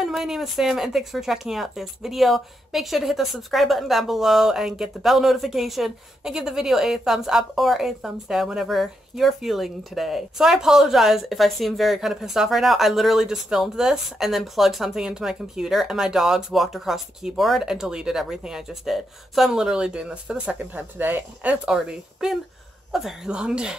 everyone, my name is Sam and thanks for checking out this video. Make sure to hit the subscribe button down below and get the bell notification and give the video a thumbs up or a thumbs down whenever you're feeling today. So I apologize if I seem very kind of pissed off right now. I literally just filmed this and then plugged something into my computer and my dogs walked across the keyboard and deleted everything I just did. So I'm literally doing this for the second time today and it's already been a very long day.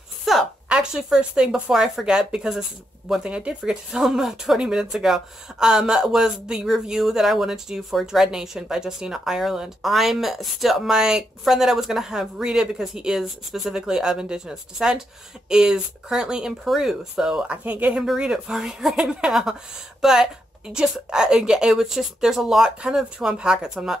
So, actually first thing before I forget, because this is one thing I did forget to film 20 minutes ago, um, was the review that I wanted to do for Dread Nation by Justina Ireland. I'm still, my friend that I was going to have read it because he is specifically of indigenous descent is currently in Peru, so I can't get him to read it for me right now. But just again it was just there's a lot kind of to unpack it so i'm not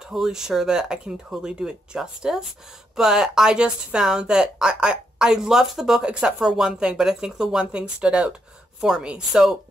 totally sure that i can totally do it justice but i just found that i i, I loved the book except for one thing but i think the one thing stood out for me. So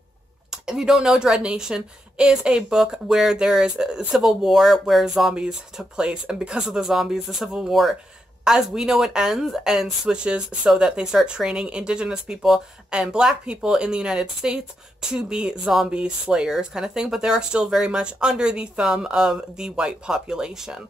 if you don't know dread nation is a book where there is a civil war where zombies took place. And because of the zombies the civil war as we know it ends and switches so that they start training indigenous people and black people in the United States to be zombie slayers kind of thing, but they are still very much under the thumb of the white population.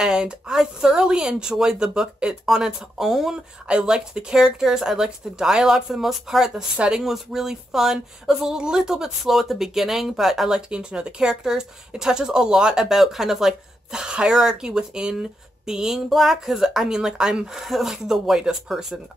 And I thoroughly enjoyed the book it, on its own. I liked the characters. I liked the dialogue for the most part. The setting was really fun. It was a little bit slow at the beginning, but I liked getting to know the characters. It touches a lot about kind of like the hierarchy within being black because I mean like I'm like the whitest person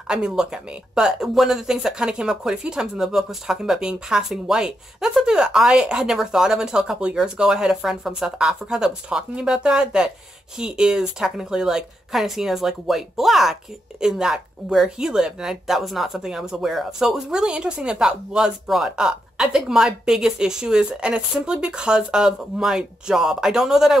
I mean, look at me. But one of the things that kind of came up quite a few times in the book was talking about being passing white. That's something that I had never thought of until a couple years ago. I had a friend from South Africa that was talking about that, that he is technically like kind of seen as like white black in that where he lived. And I, that was not something I was aware of. So it was really interesting that that was brought up. I think my biggest issue is, and it's simply because of my job. I don't know that I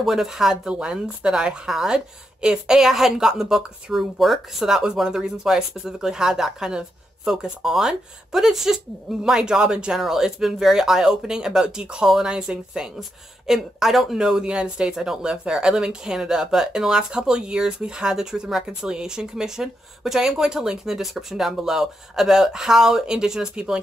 would have had the lens that I had if A, I hadn't gotten the book through work. So that was one of the reasons why I specifically had that kind of focus on, but it's just my job in general. It's been very eye-opening about decolonizing things. In, I don't know the United States. I don't live there. I live in Canada, but in the last couple of years, we've had the Truth and Reconciliation Commission, which I am going to link in the description down below, about how Indigenous people in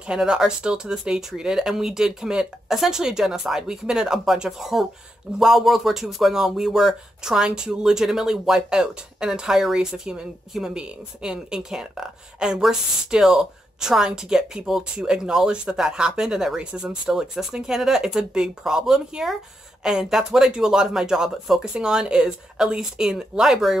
Canada are still to this day treated, and we did commit essentially a genocide. We committed a bunch of hor- while World War II was going on, we were trying to legitimately wipe out an entire race of human human beings in in Canada, and we're still still trying to get people to acknowledge that that happened and that racism still exists in Canada. It's a big problem here. And that's what I do a lot of my job focusing on is, at least in library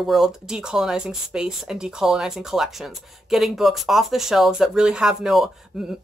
world, decolonizing space and decolonizing collections. Getting books off the shelves that really have no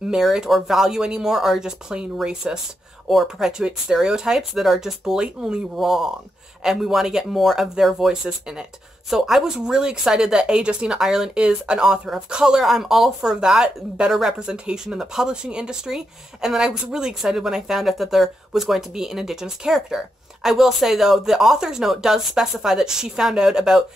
merit or value anymore are just plain racist or perpetuate stereotypes that are just blatantly wrong. And we want to get more of their voices in it. So I was really excited that A. Justina Ireland is an author of color. I'm all for that, better representation in the publishing industry. And then I was really excited when I found out that there was going to be an Indigenous character. I will say though, the author's note does specify that she found out about,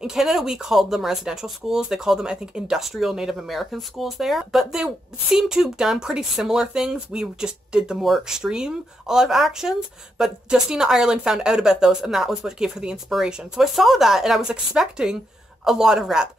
in Canada we called them residential schools, they called them I think industrial Native American schools there, but they seem to have done pretty similar things, we just did the more extreme of actions, but Justina Ireland found out about those and that was what gave her the inspiration. So I saw that and I was expecting a lot of rep.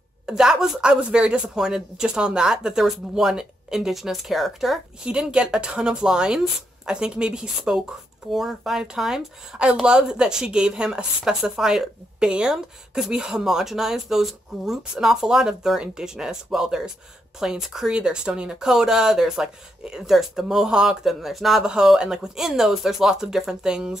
That was, I was very disappointed just on that, that there was one indigenous character. He didn't get a ton of lines. I think maybe he spoke four or five times. I love that she gave him a specified band because we homogenize those groups an awful lot of they're indigenous. Well, there's Plains Cree, there's Stoney Nakoda, there's like, there's the Mohawk, then there's Navajo, and like within those there's lots of different things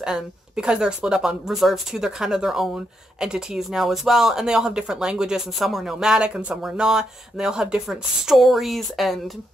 and because they're split up on reserves too, they're kind of their own entities now as well, and they all have different languages and some are nomadic and some are not, and they all have different stories and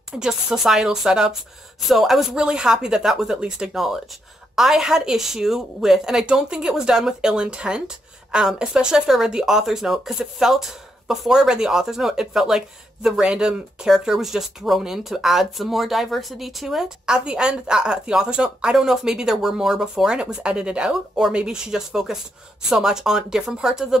just societal setups. So I was really happy that that was at least acknowledged. I had issue with, and I don't think it was done with ill intent, um, especially after I read the author's note, because it felt, before I read the author's note, it felt like the random character was just thrown in to add some more diversity to it. At the end, at the author's note, I don't know if maybe there were more before and it was edited out, or maybe she just focused so much on different parts of the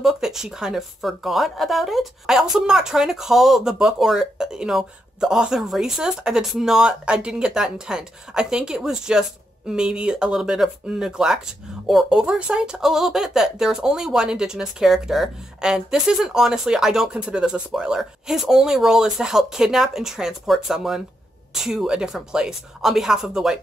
book that she kind of forgot about it. I also am not trying to call the book or, you know, the author racist. And it's not, I didn't get that intent. I think it was just maybe a little bit of neglect or oversight a little bit that there's only one indigenous character and this isn't honestly I don't consider this a spoiler. His only role is to help kidnap and transport someone to a different place on behalf of the white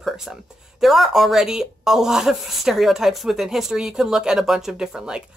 person. There are already a lot of stereotypes within history. You can look at a bunch of different like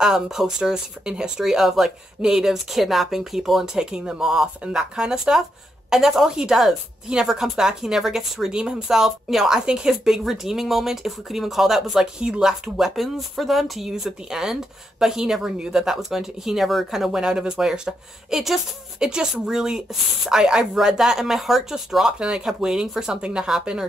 um, posters in history of like natives kidnapping people and taking them off and that kind of stuff. And that's all he does. He never comes back. He never gets to redeem himself. You know, I think his big redeeming moment, if we could even call that, was like he left weapons for them to use at the end, but he never knew that that was going to, he never kind of went out of his way or stuff. It just, it just really, I, I read that and my heart just dropped and I kept waiting for something to happen or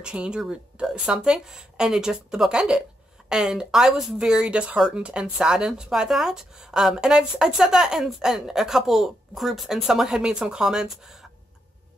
change or re- something. And it just, the book ended and I was very disheartened and saddened by that. Um, and I've I'd said that in, in a couple groups, and someone had made some comments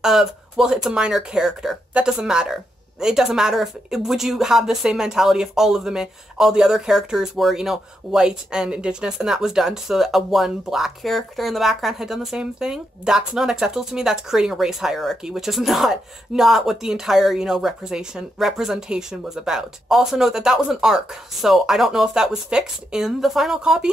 of, well, it's a minor character. That doesn't matter. It doesn't matter if would you have the same mentality if all of them all the other characters were you know white and indigenous and that was done so that a one black character in the background had done the same thing? That's not acceptable to me. That's creating a race hierarchy which is not not what the entire you know representation representation was about. Also note that that was an arc so i don't know if that was fixed in the final copy.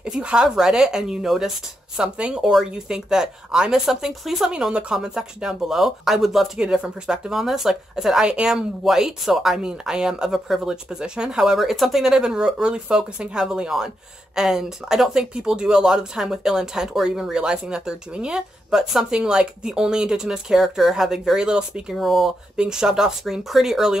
If you have read it and you noticed something or you think that I missed something, please let me know in the comment section down below. I would love to get a different perspective on this. Like I said, I am white, so I mean, I am of a privileged position. However, it's something that I've been re- really focusing heavily on. And I don't think people do a lot of the time with ill intent or even realizing that they're doing it. But something like the only indigenous character having very little speaking role, being shoved off screen pretty early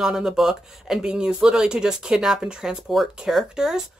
on in the book, and being used literally to just kidnap and transport characters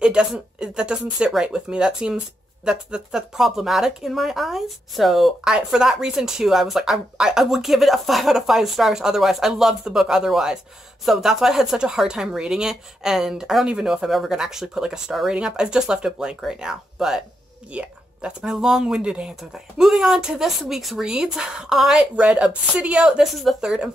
it doesn't that doesn't sit right with me that seems that's, that's that's problematic in my eyes. So I for that reason too, I was like I, I I would give it a five out of five stars. Otherwise, I loved the book. Otherwise, so that's why I had such a hard time reading it. And I don't even know if I'm ever gonna actually put like a star rating up. I've just left it blank right now. But yeah. That's my long-winded answer there. Moving on to this week's reads, I read Obsidio. This is the third and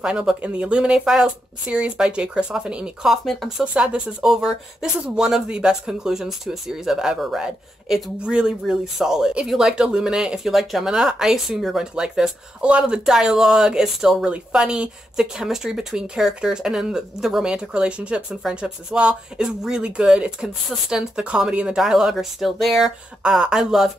final book in the Illuminae Files series by Jay Kristoff and Amie Kaufman. I'm so sad this is over. This is one of the best conclusions to a series I've ever read. It's really, really solid. If you liked Illuminae, if you like Gemina, I assume you're going to like this. A lot of the dialogue is still really funny. The chemistry between characters and then the, the romantic relationships and friendships as well is really good. It's consistent. The comedy and the dialogue are still there. Uh, I love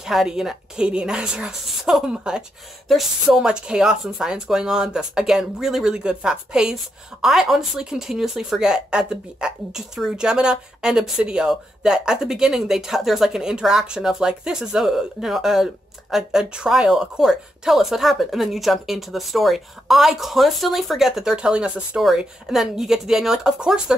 And Kady and Ezra so much. There's so much chaos and science going on. This again, really, really good, fast pace. I honestly continuously forget at the through Gemina and Obsidio that at the beginning they there's like an interaction of like this is a you know a a, a, trial, a court. Tell us what happened. And then you jump into the story. I constantly forget that they're telling us a story. And then you get to the end, you're like, of course they're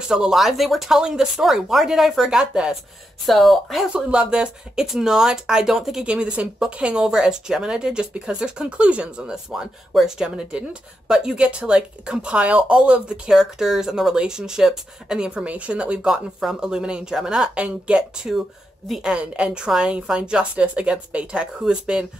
still alive. They were telling this story. Why did I forget this? So I absolutely love this. It's not, I don't think it gave me the same book hangover as Gemina did, just because there's conclusions in this one, whereas Gemina didn't. But you get to like compile all of the characters and the relationships and the information that we've gotten from Illuminae and Gemina and get to the end and trying and find justice against BeiTech, who has been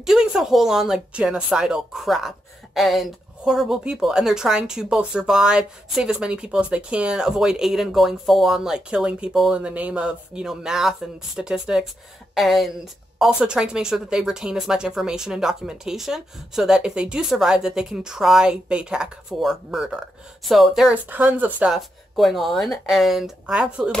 doing some whole on like genocidal crap and horrible people. And they're trying to both survive, save as many people as they can, avoid AIDAN going full on like killing people in the name of, you know, math and statistics, and also trying to make sure that they retain as much information and documentation so that if they do survive that they can try BeiTech for murder. So there is tons of stuff going on and I absolutely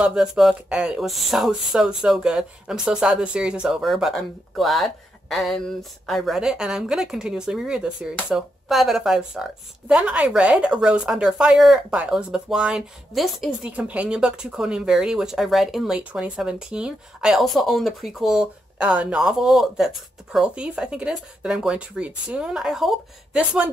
love this book and it was so so so good. I'm so sad this series is over but I'm glad and I read it and I'm going to continuously reread this series so 5 out of 5 stars. Then I read Rose Under Fire by Elizabeth Wein. This is the companion book to Code Name Verity which I read in late 2017. I also own the prequel uh, novel that's The Pearl Thief, I think it is, that I'm going to read soon, I hope. This one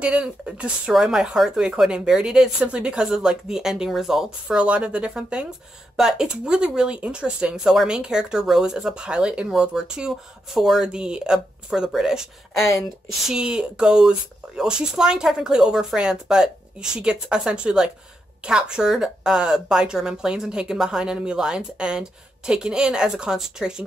didn't destroy my heart the way Code Name Verity did, simply because of like the ending results for a lot of the different things. But it's really, really interesting. So our main character, Rose, is a pilot in World War II for the, uh, for the British. And she goes, well, she's flying technically over France, but she gets essentially like captured uh, by German planes and taken behind enemy lines and taken in as a concentration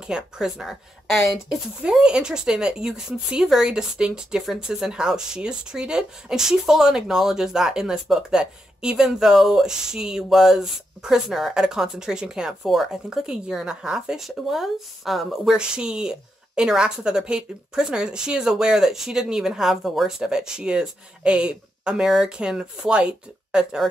camp prisoner. And it's very interesting that you can see very distinct differences in how she is treated. And she full on acknowledges that in this book that even though she was prisoner at a concentration camp for I think like a year and a half-ish it was, um, where she interacts with other pa- prisoners, she is aware that she didn't even have the worst of it. She is a American flight or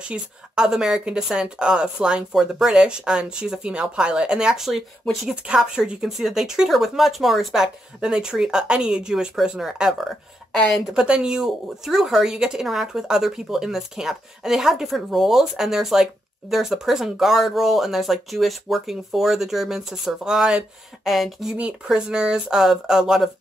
she's of American descent, uh, flying for the British, and she's a female pilot. And they actually, when she gets captured, you can see that they treat her with much more respect than they treat uh, any Jewish prisoner ever. And but then you, through her, you get to interact with other people in this camp, and they have different roles. And there's like there's the prison guard role and there's like Jewish working for the Germans to survive and you meet prisoners of a lot of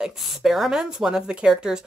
experiments. One of the characters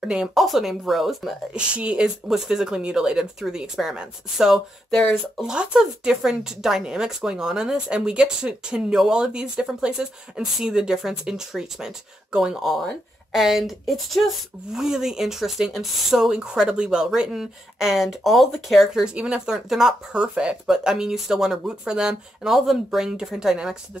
name also named Rose. She is was physically mutilated through the experiments. So there's lots of different dynamics going on in this and we get to, to know all of these different places and see the difference in treatment going on and it's just really interesting and so incredibly well written. And all the characters even if they're they're not perfect but I mean you still want to root for them. And all of them bring different dynamics to the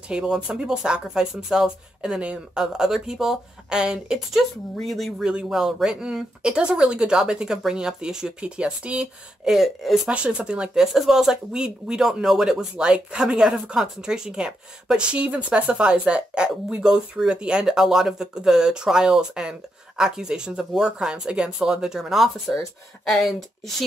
table. And some people sacrifice themselves in the name of other people. And it's just really really well written. It does a really good job I think of bringing up the issue of PTSD it, especially in something like this as well as like we we don't know what it was like coming out of a concentration camp. But she even specifies that uh, we go through at the end a lot of the the trial trials and accusations of war crimes against a lot of the German officers. And she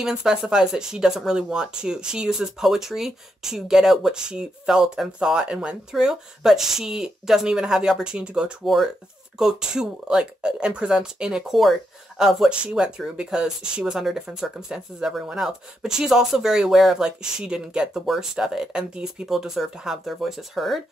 even specifies that she doesn't really want to, she uses poetry to get out what she felt and thought and went through, but she doesn't even have the opportunity to go toward go to like and present in a court of what she went through because she was under different circumstances as everyone else but she's also very aware of like she didn't get the worst of it and these people deserve to have their voices heard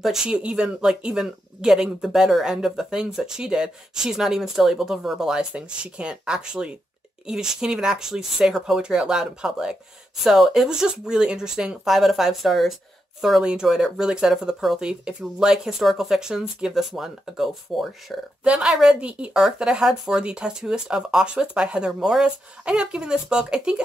but she even like even getting the better end of the things that she did she's not even still able to verbalize things. She can't actually even she can't even actually say her poetry out loud in public. So it was just really interesting. Five out of five stars Thoroughly enjoyed it. Really excited for The Pearl Thief. If you like historical fictions, give this one a go for sure. Then I read the E arc that I had for The Tattooist of Auschwitz by Heather Morris. I ended up giving this book, I think, a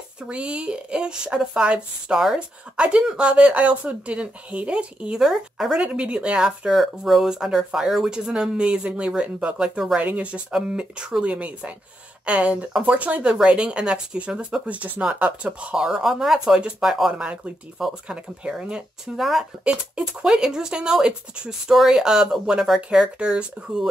three-ish out of five stars. I didn't love it. I also didn't hate it either. I read it immediately after Rose Under Fire, which is an amazingly written book. Like, the writing is just am truly amazing. And unfortunately, the writing and the execution of this book was just not up to par on that. So I just by automatically default was kind of comparing it to that. It's it's quite interesting though. It's the true story of one of our characters who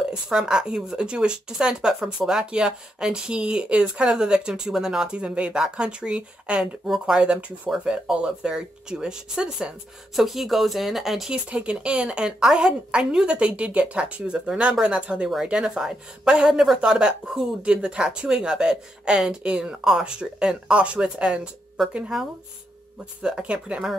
is from he was a Jewish descent but from Slovakia, and he is kind of the victim to when the Nazis invade that country and require them to forfeit all of their Jewish citizens. So he goes in and he's taken in, and I had I knew that they did get tattoos of their number, and that's how they were identified. But I had never thought about who did the tattoo of it, and in Austria and Auschwitz and Birkenhaus. What's the? I can't remember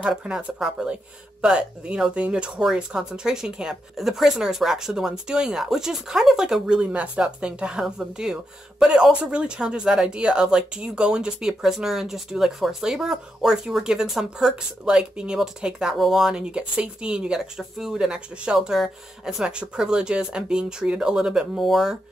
how to pronounce it properly, but you know the notorious concentration camp. The prisoners were actually the ones doing that, which is kind of like a really messed up thing to have them do. But it also really challenges that idea of like, do you go and just be a prisoner and just do like forced labor, or if you were given some perks like being able to take that role on and you get safety and you get extra food and extra shelter and some extra privileges and being treated a little bit more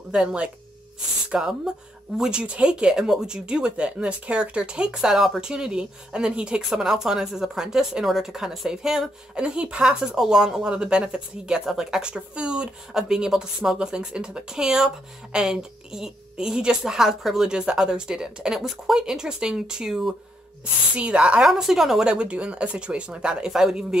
than like scum would you take it and what would you do with it? And this character takes that opportunity and then he takes someone else on as his apprentice in order to kind of save him and then he passes along a lot of the benefits that he gets of like extra food of being able to smuggle things into the camp and he he just has privileges that others didn't. And it was quite interesting to see that. I honestly don't know what i would do in a situation like that if i would even be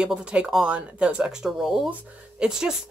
able to take on those extra roles. It's just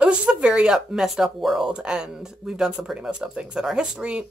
it was just a very up, messed up world, and we've done some pretty messed up things in our history.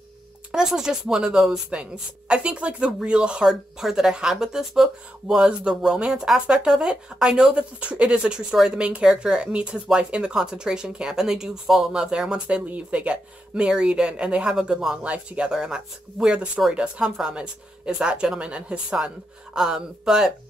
And this was just one of those things. I think like the real hard part that I had with this book was the romance aspect of it. I know that it is a true story. The main character meets his wife in the concentration camp and they do fall in love there. And once they leave, they get married and, and they have a good long life together. And that's where the story does come from is, is that gentleman and his son. Um, but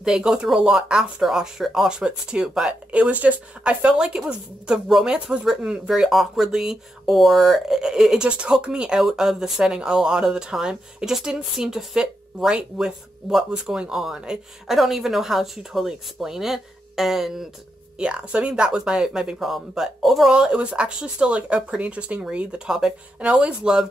they go through a lot after Auschwitz too, but it was just, I felt like it was, the romance was written very awkwardly or it, it, just took me out of the setting a lot of the time. It just didn't seem to fit right with what was going on. I, I don't even know how to totally explain it and yeah, so I mean that was my my big problem, but overall it was actually still like a pretty interesting read, the topic, and I always love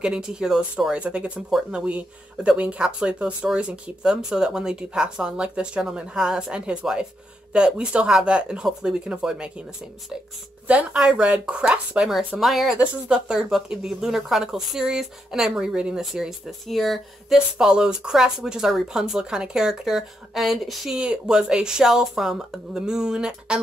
getting to hear those stories. I think it's important that we that we encapsulate those stories and keep them so that when they do pass on, like this gentleman has and his wife, that we still have that and hopefully we can avoid making the same mistakes. Then I read Cress by Marissa Meyer. This is the third book in the Lunar Chronicles series, and I'm rereading the series this year. This follows Cress, which is our Rapunzel kind of character, and she was a shell from the moon, and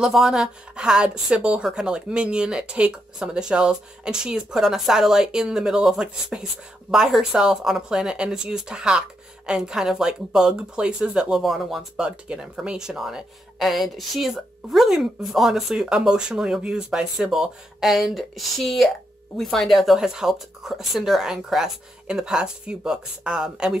Levana had Sybil, her kind of like minion, take some of the shells, and she's put on a satellite in the middle of like space by herself on a planet and is used to hack and kind of like bug places that Levana wants bugged to get information on it. And she's really honestly emotionally abused by Sybil. And she we find out though has helped Cinder and Cress in the past few books, um, and we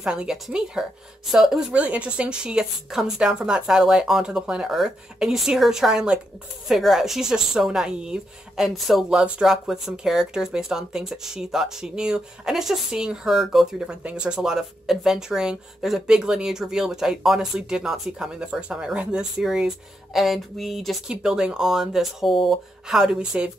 finally get to meet her. So it was really interesting. She gets comes down from that satellite onto the planet Earth, and you see her try and like figure out. She's just so naive and so love struck with some characters based on things that she thought she knew, and it's just seeing her go through different things. There's a lot of adventuring. There's a big lineage reveal, which I honestly did not see coming the first time I read this series, and we just keep building on this whole how do we save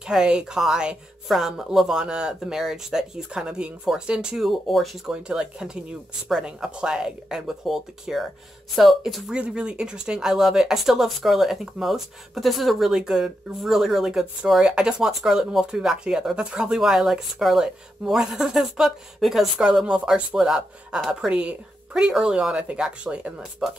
Kay Kai from Levana, the marriage that he's kind of being forced into, or she's going to like continue spreading a plague and withhold the cure. So it's really, really interesting. I love it. I still love Scarlet, I think most, but this is a really good, really, really good story. I just want Scarlet and Wolf to be back together. That's probably why I like Scarlet more than this book, because Scarlet and Wolf are split up uh, pretty pretty early on, I think, actually, in this book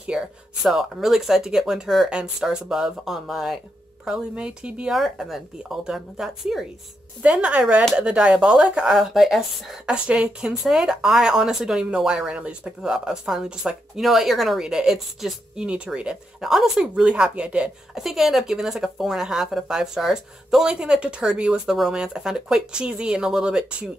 here. So I'm really excited to get Winter and Stars Above on my probably May TBR and then be all done with that series. Then I read The Diabolic uh, by S. S.J. Kincaid. I honestly don't even know why I randomly just picked this up. I was finally just like, you know what, you're going to read it. It's just, you need to read it. And honestly, really happy I did. I think I ended up giving this like a four and a half out of five stars. The only thing that deterred me was the romance. I found it quite cheesy and a little bit too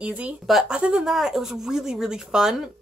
easy. But other than that, it was really, really fun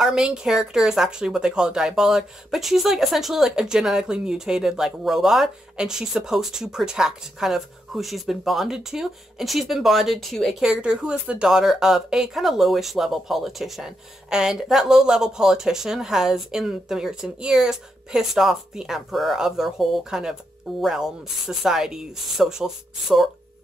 our main character is actually what they call a diabolic, but she's like essentially like a genetically mutated like robot and she's supposed to protect kind of who she's been bonded to and she's been bonded to a character who is the daughter of a kind of lowish level politician and that low level politician has in the recent years pissed off the emperor of their whole kind of realm society social sort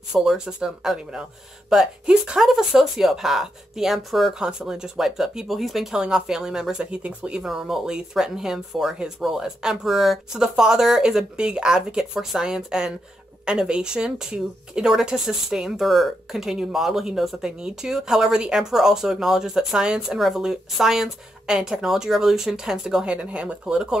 solar system. I don't even know. But he's kind of a sociopath. The Emperor constantly just wipes up people. He's been killing off family members that he thinks will even remotely threaten him for his role as Emperor. So the father is a big advocate for science and innovation to in order to sustain their continued model he knows that they need to however the emperor also acknowledges that science and revolu- science and technology revolution tends to go hand in hand with political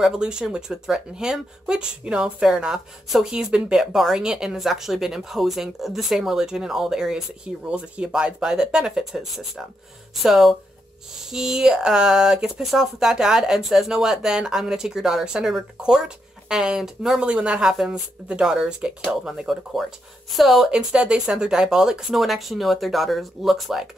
revolution which would threaten him which you know fair enough so he's been barring it and has actually been imposing the same religion in all the areas that he rules that he abides by that benefits his system so he uh, gets pissed off with that dad and says, "No, what? Then I'm going to take your daughter, send her to court, and normally when that happens, the daughters get killed when they go to court. So instead they send their diabolic because no one actually know what their daughter looks like.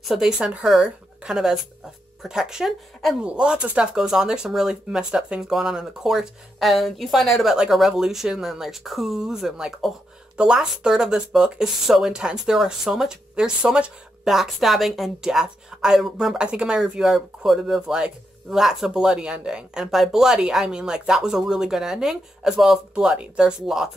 So they send her kind of as a protection and lots of stuff goes on. There's some really messed up things going on in the court and you find out about like a revolution and there's coups and like, oh, the last third of this book is so intense. There are so much, there's so much backstabbing and death. I remember, I think in my review I quoted of like, that's a bloody ending. And by bloody, I mean like that was a really good ending as well as bloody. There's lots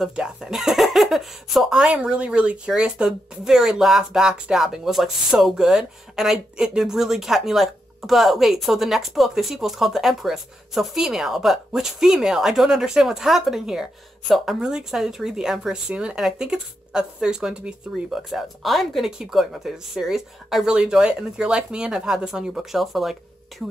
of death in it. so I am really, really curious. The very last backstabbing was like so good. And I, it, it really kept me like, but wait, so the next book, the sequel is called The Empress. So female, but which female? I don't understand what's happening here. So I'm really excited to read The Empress soon. And I think it's a, there's going to be three books out. So I'm going to keep going with this series. I really enjoy it. And if you're like me and have had this on your bookshelf for like two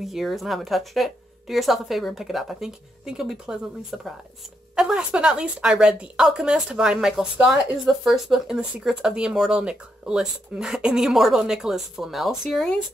years and haven't touched it, do yourself a favor and pick it up. I think think you'll be pleasantly surprised. And last but not least, I read The Alchemyst by Michael Scott. It is the first book in the Secrets of the Immortal Nicholas in the Immortal Nicholas Flamel series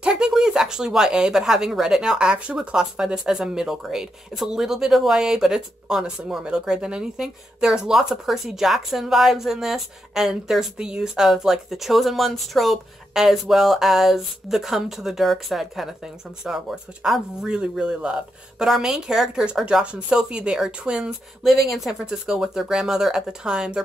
technically it's actually YA, but having read it now, I actually would classify this as a middle grade. It's a little bit of YA, but it's honestly more middle grade than anything. There's lots of Percy Jackson vibes in this, and there's the use of like the Chosen Ones trope, as well as the come to the dark side kind of thing from Star Wars, which I really, really loved. But our main characters are Josh and Sophie. They are twins living in San Francisco with their grandmother at the time. Their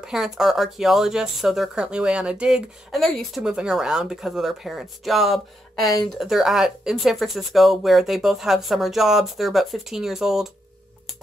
parents are archaeologists, so they're currently away on a dig, and they're used to moving around because of their parents' job. And they're at in San Francisco where they both have summer jobs. They're about 15 years old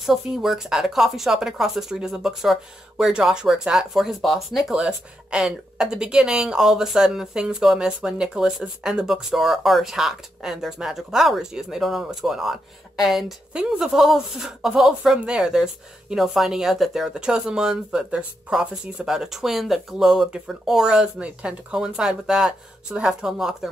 Sophie works at a coffee shop and across the street is a bookstore where Josh works at for his boss Nicholas. And at the beginning, all of a sudden, things go amiss when Nicholas is and the bookstore are attacked and there's magical powers used and they don't know what's going on. And things evolve evolve from there. There's, you know, finding out that they're the chosen ones, that there's prophecies about a twin that glow of different auras and they tend to coincide with that. So they have to unlock their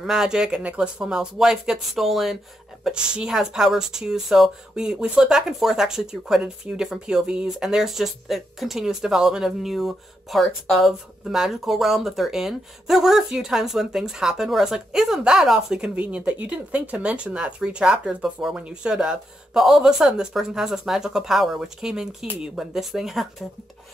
magic and Nicholas Flamel's wife gets stolen, but she has powers too. So we, we flip back and forth actually through quite a few different POVs and there's just a continuous development of new parts of the magical realm that they're in. There were a few times when things happened where I was like, isn't that awfully convenient that you didn't think to mention that three chapters before when you should have? But all of a sudden this person has this magical power which came in key when this thing happened.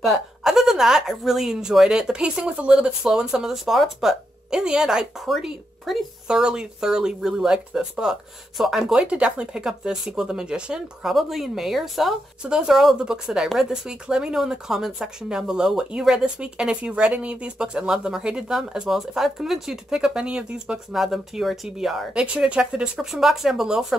But other than that, I really enjoyed it. The pacing was a little bit slow in some of the spots, but in the end, I pretty pretty thoroughly, thoroughly really liked this book. So I'm going to definitely pick up the sequel, The Magician, probably in May or so. So those are all of the books that I read this week. Let me know in the comment section down below what you read this week, and if you've read any of these books and loved them or hated them, as well as if I've convinced you to pick up any of these books and add them to your TBR. Make sure to check the description box down below for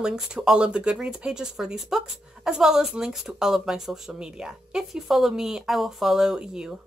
links to all of the Goodreads pages for these books, as well as links to all of my social media. If you follow me, I will follow you